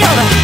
よ